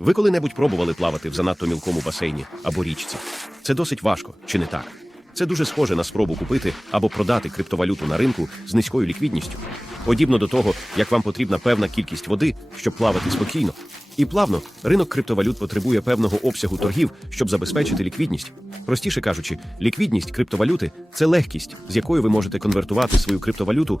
Ви коли-небудь пробували плавати в занадто мілкому басейні або річці? Це досить важко, чи не так? Це дуже схоже на спробу купити або продати криптовалюту на ринку з низькою ліквідністю. Подібно до того, як вам потрібна певна кількість води, щоб плавати спокійно. І плавно ринок криптовалют потребує певного обсягу торгів, щоб забезпечити ліквідність. Простіше кажучи, ліквідність криптовалюти це легкість, з якою ви можете конвертувати свою криптовалюту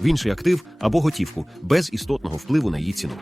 в інший актив або готівку без істотного впливу на її ціну.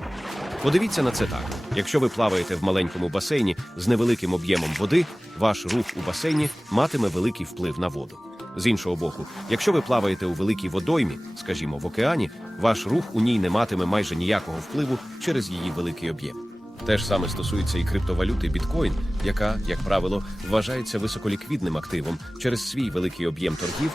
Подивіться на це так: якщо ви плаваєте в маленькому басейні з невеликим об'ємом води, ваш рух у басейні матиме великий вплив на воду. З іншого боку, якщо ви плаваєте у великій водоймі, скажімо, в океані, ваш рух у ній не матиме майже ніякого впливу через її великий об'єм. Те ж саме стосується і криптовалюти біткоін, яка, як правило, вважається високоліквідним активом через свій великий об'єм торгів.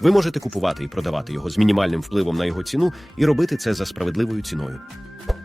Ви можете купувати і продавати його з мінімальним впливом на його ціну і робити це за справедливою ціною.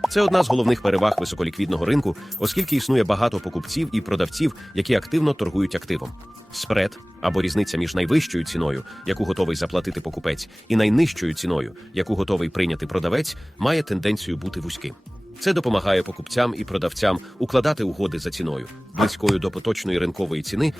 Це одна з головних переваг високоліквідного ринку, оскільки існує багато покупців і продавців, які активно торгують активом. Спред або різниця між найвищою ціною, яку готовий заплатити покупець, і найнижчою ціною, яку готовий прийняти продавець, має тенденцію бути вузьким. Це допомагає покупцям і продавцям укладати угоди за ціною, близькою до поточної ринкової ціни.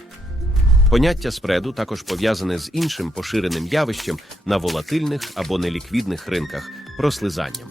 Поняття спреду також пов'язане з іншим поширеним явищем на волатильних або неліквідних ринках прослизанням.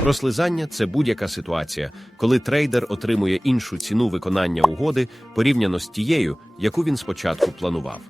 Прослизання це будь-яка ситуація, коли трейдер отримує іншу ціну виконання угоди порівняно з тією, яку він спочатку планував.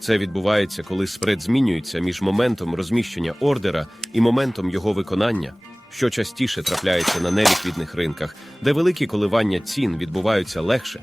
Це відбувається, коли спред змінюється між моментом розміщення ордера і моментом його виконання, що частіше трапляється на неліквідних ринках, де великі коливання цін відбуваються легше.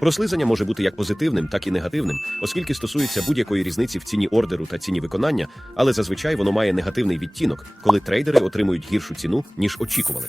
Прослизання може бути як позитивним, так і негативним, оскільки стосується будь-якої різниці в ціні ордеру та ціні виконання, але зазвичай воно має негативний відтінок, коли трейдери отримують гіршу ціну, ніж очікували.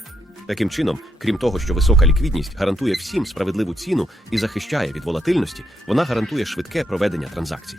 Таким чином, крім того, що висока ліквідність гарантує всім справедливу ціну і захищає від волатильності, вона гарантує швидке проведення транзакцій.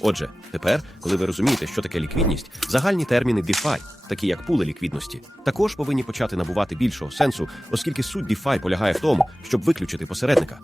Отже, тепер, коли ви розумієте, що таке ліквідність, загальні терміни DeFi, такі як пули ліквідності, також повинні почати набувати більшого сенсу, оскільки суть DeFi полягає в тому, щоб виключити посередника.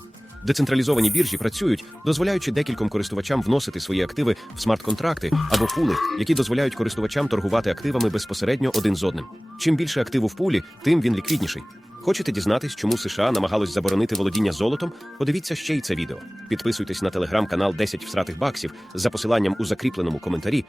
Децентралізовані біржі працюють, дозволяючи декільком користувачам вносити свої активи в смарт-контракти або пули, які дозволяють користувачам торгувати активами безпосередньо один з одним. Чим більше активу в пулі, тим він ліквідніший. Хочете дізнатись, чому США намагалось заборонити володіння золотом? Подивіться ще й це відео. Підписуйтесь на телеграм-канал 10 всратих баксів за посиланням у закріпленому коментарі